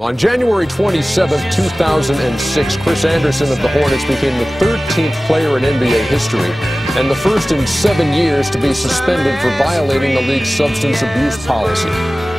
On January 27, 2006, Chris Andersen of the Hornets became the 13th player in NBA history and the first in seven years to be suspended for violating the league's substance abuse policy.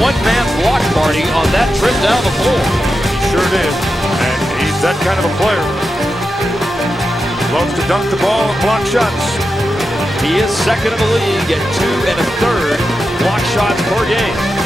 One-man block party on that trip down the floor. He sure did. And he's that kind of a player. Loves to dunk the ball and block shots. He is second in the league at two and a third block shots per game.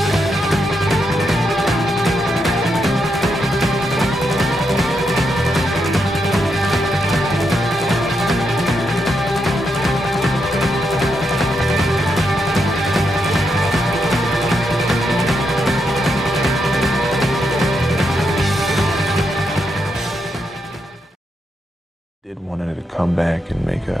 Did wanted to come back and make a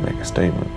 make a statement.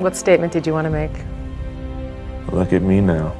What statement did you want to make? Look at me now.